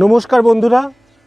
নমস্কার বন্ধুরা,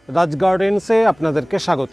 রাজ গার্ডেন্সে আপনাদেরকে স্বাগত।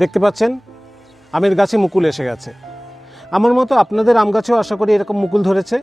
দেখতে পাচ্ছেন, আমের গাছে মুকুল এসে গেছে। আমার মতো আপনাদের আম গাছেও আশা করি এরকম মুকুল ধরেছে।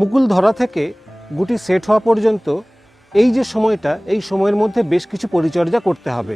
মুকুল ধরা থেকে গুটি সেট হওয়া পর্যন্ত এই যে সময়টা, এই সময়ের মধ্যে বেশ কিছু পরিচর্যা করতে হবে,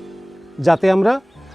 যাতে আমরা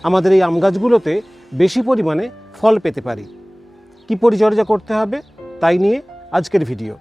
আমাদের এই আম গাছগুলোতে বেশি পরিমাণে ফল পেতে পারি। কি পরিচর্যা করতে হবে, তাই নিয়ে আজকের ভিডিও।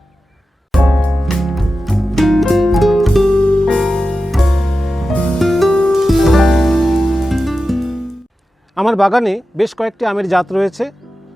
আমার বাগানে বেশ কয়েকটি আমের জাত রয়েছে,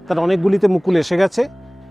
তার অনেকগুলিতে মুকুল এসে গেছে,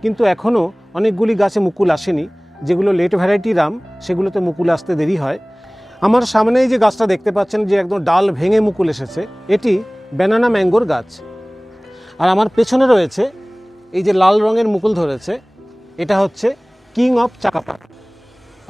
কিন্তু এখনও অনেকগুলি গাছে মুকুল আসেনি, যেগুলো লেট ভ্যারাইটির আম সেগুলোতে মুকুল আসতে দেরি হয়। আমার সামনেই যে গাছটা দেখতে পাচ্ছেন যে একদম ডাল ভেঙে মুকুল এসেছে, এটি ব্যানানা ম্যাঙ্গোর গাছ। আর আমার পেছনে রয়েছে এই যে লাল রঙের মুকুল ধরেছে এটা হচ্ছে কিং অফ চাকাপাত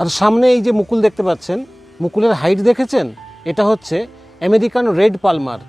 আর সামনে এই যে মুকুল দেখতে পাচ্ছেন, মুকুলের হাইট দেখেছেন? এটা হচ্ছে আমেরিকান রেড পালমার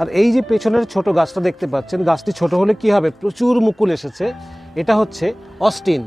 আর এই যে পেছনের ছোট গাছটা দেখতে পাচ্ছেন, গাছটি ছোট হলে কি হবে? প্রচুর মুকুল এসেছে। এটা হচ্ছে অস্টিন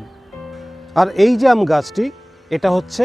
আর এই যে আম গাছটি, এটা হচ্ছে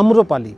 আম্রপালি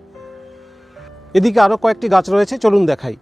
এদিকে আরও কয়েকটি গাছ রয়েছে, চলুন দেখাই।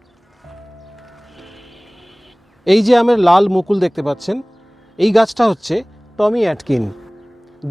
এই যে আমের লাল মুকুল দেখতে পাচ্ছেন, এই গাছটা হচ্ছে টমি অ্যাটকিন।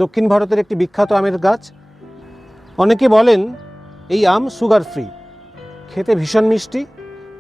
দক্ষিণ ভারতের একটি বিখ্যাত আমের গাছ। অনেকে বলেন এই আম সুগার ফ্রি। খেতে ভীষণ মিষ্টি,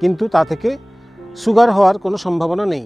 কিন্তু তা থেকে সুগার হওয়ার কোনো সম্ভাবনা নেই।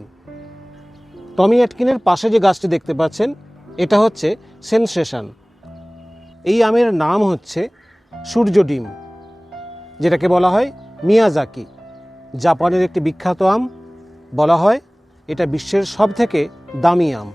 টমি অ্যাটকিনের পাশে যে গাছটি দেখতে পাচ্ছেন, এটা হচ্ছে সেনসেশন। এই আমের নাম হচ্ছে সূর্য ডিম যেটাকে বলা হয় মিয়াজাকি, জাপানের একটি বিখ্যাত আম। বলা হয়, এটা বিশ্বের সব থেকে দামি আম।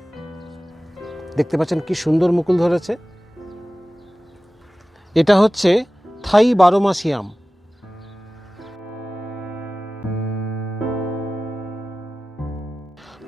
দেখতে পাচ্ছেন কি সুন্দর মুকুল ধরেছে। এটা হচ্ছে থাই বারো বারোমাসি আম।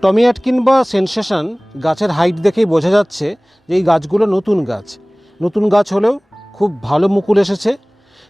টমি অ্যাটকিন বা সেনসেশন গাছের হাইট দেখেই বোঝা যাচ্ছে যে এই গাছগুলো নতুন গাছ। নতুন গাছ হলেও খুব ভালো মুকুল এসেছে।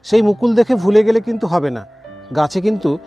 সেই মুকুল দেখে ভুলে গেলে কিন্তু হবে না। গাছে কিন্তু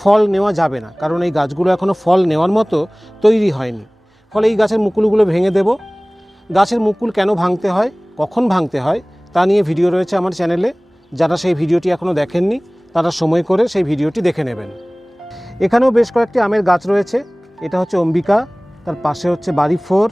ফল নেওয়া যাবে না। কারণ এই গাছগুলো এখনও ফল নেওয়ার মতো তৈরি হয়নি। ফলে এই গাছের মুকুলগুলো ভেঙে দেব। গাছের মুকুল কেন ভাঙতে হয়, কখন ভাঙতে হয়, তা নিয়ে ভিডিও রয়েছে আমার চ্যানেলে। যারা সেই ভিডিওটি এখনও দেখেননি, তারা সময় করে সেই ভিডিওটি দেখে নেবেন। এখানেও বেশ কয়েকটি আমের গাছ রয়েছে। এটা হচ্ছে অম্বিকা, তার পাশে হচ্ছে বাড়ি ফোর,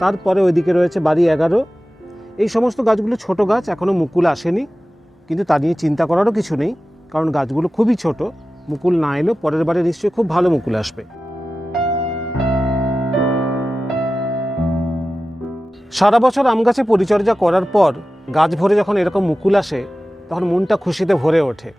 তারপরে ওইদিকে রয়েছে বাড়ি এগারো। এই সমস্ত গাছগুলো ছোট গাছ এখনও মুকুল আসেনি। কিন্তু তা নিয়ে চিন্তা করারও কিছু নেই, কারণ গাছগুলো খুবই ছোট। মুকুল না এলেও পরের বারে নিশ্চয়ই খুব ভালো মুকুল আসবে। সারা বছর আম গাছে পরিচর্যা করার পর গাছ ভরে যখন এরকম মুকুল আসে, তখন মনটা খুশিতে ভরে ওঠে।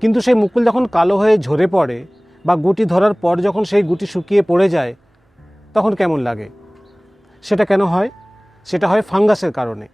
কিন্তু সেই মুকুল যখন কালো হয়ে ঝরে পড়ে বা গুটি ধরার পর যখন সেই গুটি শুকিয়ে পড়ে যায়, তখন কেমন লাগে? সেটা কেন হয়? সেটা হয় ফাঙ্গাসের কারণে।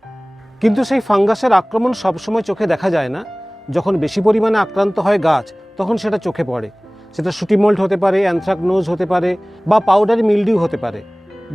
কিন্তু সেই ফাঙ্গাসের আক্রমণ সবসময় চোখে দেখা যায় না। যখন বেশি পরিমাণে আক্রান্ত হয় গাছ তখন সেটা চোখে পড়ে। সেটা সুটিমোল্ড হতে পারে, অ্যানথ্রাকনোজ হতে পারে বা পাউডারি মিলডিউ হতে পারে।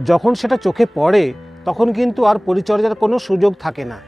যখন সেটা চোখে পড়ে, তখন কিন্তু আর পরিচর্যার কোনো সুযোগ থাকে না।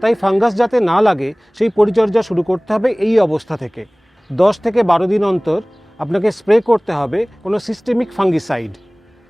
তাই ফাঙ্গাস যাতে না লাগে, সেই পরিচর্যা শুরু করতে হবে এই অবস্থা থেকে। দশ থেকে বারো দিন অন্তর আপনাকে স্প্রে করতে হবে কোনো সিস্টেমিক ফাঙ্গিসাইড।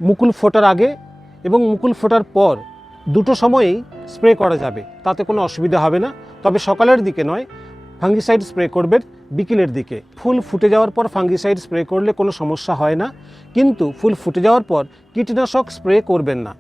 মুকুল ফোটার আগে এবং মুকুল ফোটার পর দুটো সময়েই স্প্রে করা যাবে। তাতে কোনো অসুবিধা হবে না। তবে সকালের দিকে নয়, ফাঙ্গিসাইড স্প্রে করবেন। বিকেলের দিকে। ফুল ফুটে যাওয়ার পর ফাঙ্গিসাইড স্প্রে করলে কোনো সমস্যা হয় না। কিন্তু ফুল ফুটে যাওয়ার পর কীটনাশক স্প্রে করবেন না।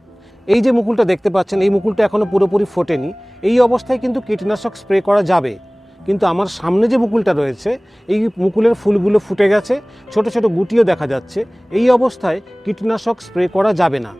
এই যে মুকুলটা দেখতে পাচ্ছেন, এই মুকুলটা এখনও পুরোপুরি ফোটেনি। এই অবস্থায় কিন্তু কীটনাশক স্প্রে করা যাবে। কিন্তু আমার সামনে যে মুকুলটা রয়েছে, এই মুকুলের ফুলগুলো ফুটে গেছে, ছোট ছোট গুটিও দেখা যাচ্ছে। এই অবস্থায় কীটনাশক স্প্রে করা যাবে না।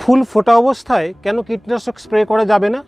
ফুল ফোটা অবস্থায় কেন কীটনাশক স্প্রে করা যাবে না?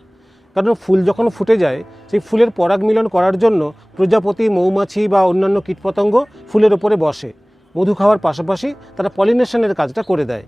কারণ ফুল যখন ফুটে যায়, সেই ফুলের পরাগ মিলন করার জন্য প্রজাপতি, মৌমাছি বা অন্যান্য কীটপতঙ্গ ফুলের ওপরে বসে। মধু খাওয়ার পাশাপাশি তারা পলিনেশনের কাজটা করে দেয়।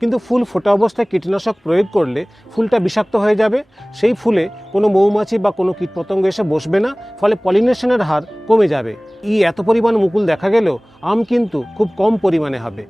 কিন্তু ফুল ফোটা অবস্থায় কীটনাশক প্রয়োগ করলে ফুলটা বিষাক্ত হয়ে যাবে। সেই ফুলে কোনো মৌমাছি বা কোনো কীটপতঙ্গ এসে বসবে না, ফলে পলিনেশনের হার কমে যাবে। ই এত পরিমাণ মুকুল দেখা গেলেও আম কিন্তু খুব কম পরিমাণে হবে।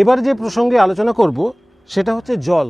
এবার যে প্রসঙ্গে আলোচনা করব, সেটা হচ্ছে জল।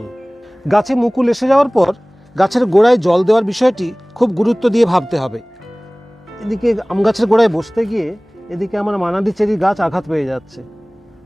গাছে মুকুল এসে যাওয়ার পর গাছের গোড়ায় জল দেওয়ার বিষয়টি খুব গুরুত্ব দিয়ে ভাবতে হবে। এদিকে আম গাছের গোড়ায় বসতে গিয়ে এদিকে আমার মানাদি চেরি গাছ আঘাত পেয়ে যাচ্ছে।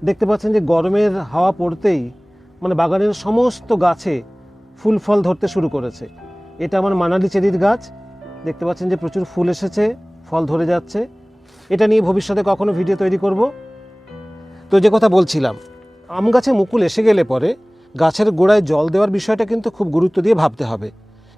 দেখতে পাচ্ছেন যে গরমের হাওয়া পড়তেই মানে বাগানের সমস্ত গাছে ফুল ফল ধরতে শুরু করেছে। এটা আমার মানালি চেরির গাছ। দেখতে পাচ্ছেন যে প্রচুর ফুল এসেছে, ফল ধরে যাচ্ছে। এটা নিয়ে ভবিষ্যতে কখনো ভিডিও তৈরি করব। তো যে কথা বলছিলাম আম গাছে মুকুল এসে গেলে পরে গাছের গোড়ায় জল দেওয়ার বিষয়টা কিন্তু খুব গুরুত্ব দিয়ে ভাবতে হবে।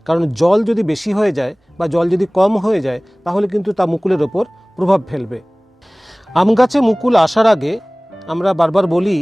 কারণ জল যদি বেশি হয়ে যায় বা জল যদি কম হয়ে যায়, তাহলে কিন্তু তা মুকুলের ওপর প্রভাব ফেলবে। আম গাছে মুকুল আসার আগে আমরা বারবার বলি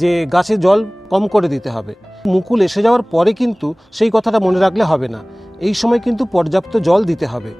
যে গাছে জল কম করে দিতে হবে। মুকুল এসে যাওয়ার পরে কিন্তু সেই কথাটা মনে রাখলে হবে না। এই সময় কিন্তু পর্যাপ্ত জল দিতে হবে।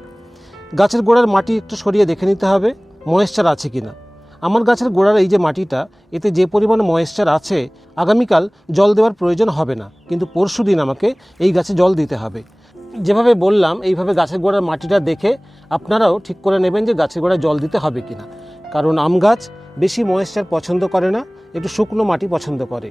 গাছের গোড়ার মাটি একটু সরিয়ে দেখে নিতে হবে, ময়েশ্চার আছে কি না আমার গাছের গোড়ার এই যে মাটিটা, এতে যে পরিমাণ ময়েশ্চার আছে, আগামীকাল জল দেওয়ার প্রয়োজন হবে না। কিন্তু পরশু দিন আমাকে এই গাছে জল দিতে হবে। যেভাবে বললাম, এইভাবে গাছের গোড়ার মাটিটা দেখে আপনারাও ঠিক করে নেবেন যে গাছের গোড়ায় জল দিতে হবে কি না কারণ আম গাছ বেশি ময়েশ্চার পছন্দ করে না, একটু শুকনো মাটি পছন্দ করে।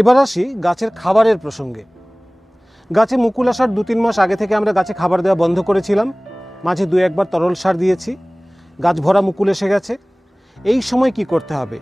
এবার আসি গাছের খাবারের প্রসঙ্গে। গাছে মুকুল আসার দু তিন মাস আগে থেকে আমরা গাছে খাবার দেওয়া বন্ধ করেছিলাম। মাঝে দু একবার তরল সার দিয়েছি। গাছ ভরা মুকুল এসে গেছে। এই সময় কি করতে হবে?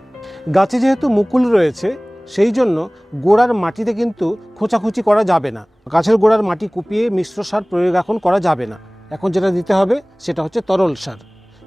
গাছে যেহেতু মুকুল রয়েছে, সেই জন্য গোড়ার মাটিতে কিন্তু খোঁচাখুচি করা যাবে না। গাছের গোড়ার মাটি কুপিয়ে মিশ্র সার প্রয়োগ এখন করা যাবে না। এখন যেটা দিতে হবে, সেটা হচ্ছে তরল সার।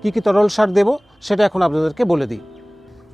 কী কী তরল সার দেব, সেটা এখন আপনাদেরকে বলে দিই।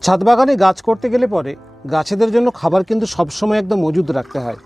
ছাদ বাগানে গাছ করতে গেলে পরে গাছেদের জন্য খাবার কিন্তু সবসময় একদম মজুদ রাখতে হয়।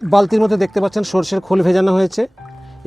বালতির মধ্যে দেখতে পাচ্ছেন সর্ষের খোল ভেজানো হয়েছে।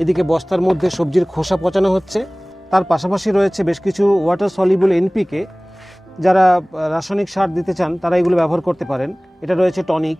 এদিকে বস্তার মধ্যে সবজির খোসা পচানো হচ্ছে। তার পাশাপাশি রয়েছে বেশ কিছু ওয়াটার সলিবল এনপিকে যারা রাসায়নিক সার দিতে চান, তারা এগুলো ব্যবহার করতে পারেন। এটা রয়েছে টনিক।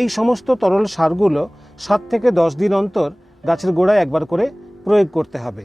এই সমস্ত তরল সারগুলো সাত থেকে দশ দিন অন্তর গাছের গোড়ায় একবার করে প্রয়োগ করতে হবে।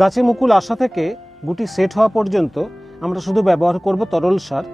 গাছে মুকুল আসা থেকে গুটি সেট হওয়া পর্যন্ত আমরা শুধু ব্যবহার করব তরল সার।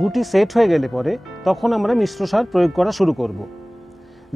গুটি সেট হয়ে গেলে পরে তখন আমরা মিশ্র সার প্রয়োগ করা শুরু করব।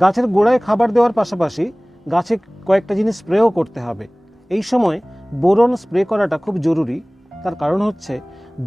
গাছের গোড়ায় খাবার দেওয়ার পাশাপাশি গাছে কয়েকটা জিনিস স্প্রেও করতে হবে। এই সময় বোরন স্প্রে করাটা খুব জরুরি। তার কারণ হচ্ছে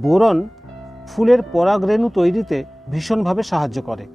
বোরন ফুলের পরাগরেণু তৈরিতে ভীষণভাবে সাহায্য করে।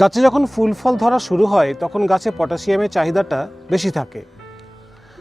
গাছে যখন ফুল ফল ধরা শুরু হয়, তখন গাছে পটাশিয়ামের চাহিদাটা বেশি থাকে।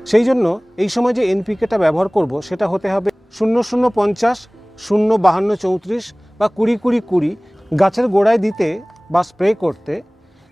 সেই জন্য এই সময় যে এনপিকেটা ব্যবহার করব, সেটা হতে হবে শূন্য শূন্য পঞ্চাশ, শূন্য বাহান্ন চৌত্রিশ বা কুড়ি কুড়ি কুড়ি গাছের গোড়ায় দিতে বা স্প্রে করতে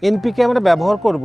এনপিকে আমরা ব্যবহার করব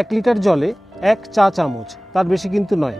এক লিটার জলে এক চা চামচ, তার বেশি কিন্তু নয়।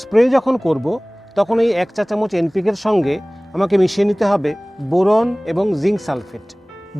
স্প্রে যখন করব, তখন এই এক চা চামচ এনপিকের সঙ্গে আমাকে মিশিয়ে নিতে হবে বোরন এবং জিঙ্ক সালফেট।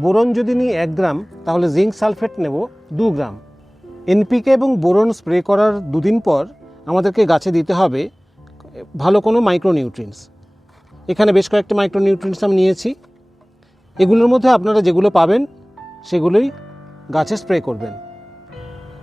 বোরন যদি নিই এক গ্রাম, তাহলে জিঙ্ক সালফেট নেব দু গ্রাম। এনপিকে এবং বোরন স্প্রে করার দুদিন পর আমাদেরকে গাছে দিতে হবে ভালো কোনো মাইক্রোনিউট্রিয়েন্টস। এখানে বেশ কয়েকটা মাইক্রোনিউট্রিয়েন্টস আমি নিয়েছি। এগুলোর মধ্যে আপনারা যেগুলো পাবেন, সেগুলোই গাছে স্প্রে করবেন।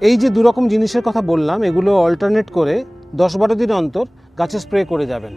এই যে দুরকম জিনিসের কথা বললাম, এগুলো অল্টারনেট করে দশ বারো দিন অন্তর গাছে স্প্রে করে যাবেন।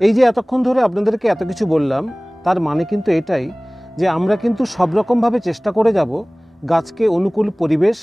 এই যে এতক্ষণ ধরে আপনাদেরকে এত কিছু বললাম, তার মানে কিন্তু এটাই যে আমরা কিন্তু সব রকমভাবে চেষ্টা করে যাব গাছকে অনুকূল পরিবেশ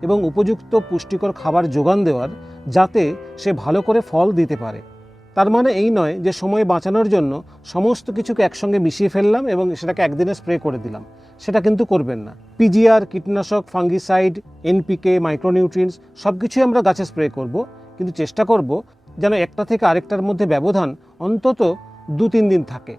এবং উপযুক্ত পুষ্টিকর খাবার যোগান দেওয়ার, যাতে সে ভালো করে ফল দিতে পারে। তার মানে এই নয় যে সময় বাঁচানোর জন্য সমস্ত কিছুকে একসঙ্গে মিশিয়ে ফেললাম এবং সেটাকে একদিনে স্প্রে করে দিলাম। সেটা কিন্তু করবেন না। পিজিআর কীটনাশক, ফাঙ্গিসাইড এনপিকে মাইক্রোনিউট্রিয়েন্টস সব কিছুই আমরা গাছে স্প্রে করব। কিন্তু চেষ্টা করব যেন একটা থেকে আরেকটার মধ্যে ব্যবধান অন্তত দু তিন দিন থাকে।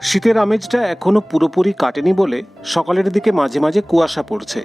শীতের আমেজটা এখনও পুরোপুরি কাটেনি বলে সকালের দিকে মাঝে মাঝে কুয়াশা পড়ছে।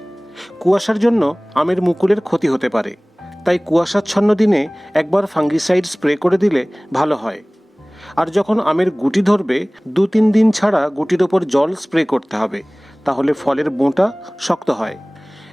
কুয়াশার জন্য আমের মুকুলের ক্ষতি হতে পারে। তাই কুয়াশাচ্ছন্ন দিনে একবার ফাঙ্গিসাইড স্প্রে করে দিলে ভালো হয়। আর যখন আমের গুটি ধরবে দু তিন দিন ছাড়া গুটির ওপর জল স্প্রে করতে হবে, তাহলে ফলের বোঁটা শক্ত হয়।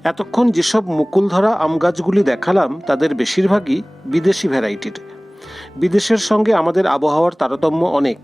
এতক্ষণ যেসব মুকুল ধরা আম গাছগুলি দেখালাম, তাদের বেশিরভাগই বিদেশি ভ্যারাইটির। বিদেশের সঙ্গে আমাদের আবহাওয়ার তারতম্য অনেক,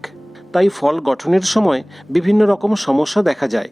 তাই ফল গঠনের সময় বিভিন্ন রকম সমস্যা দেখা যায়।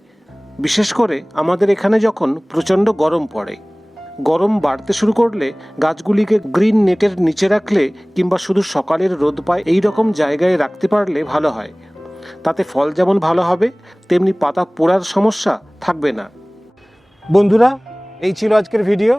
বিশেষ করে আমাদের এখানে যখন প্রচণ্ড গরম পড়ে গরম বাড়তে শুরু করলে গাছগুলিকে গ্রিন নেটের নিচে রাখলে কিংবা শুধু সকালের রোদ পায় এই রকম জায়গায় রাখতে পারলে ভালো হয়। তাতে ফল যেমন ভালো হবে, তেমনি পাতা পোড়ার সমস্যা থাকবে না। বন্ধুরা, এই ছিল আজকের ভিডিও।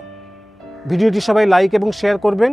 ভিডিওটি সবাই লাইক এবং শেয়ার করবেন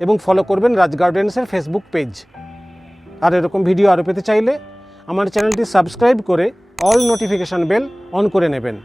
এবং ফলো করবেন রাজ গার্ডেন্সের ফেসবুক পেজ আর এরকম ভিডিও আরও পেতে চাইলে আমার চ্যানেলটি সাবস্ক্রাইব করে অল নোটিফিকেশান বেল অন করে নেবেন।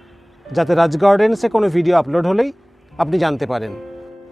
যাতে রাজ গার্ডেন্সে কোনো ভিডিও আপলোড হলেই আপনি জানতে পারেন।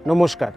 নমস্কার।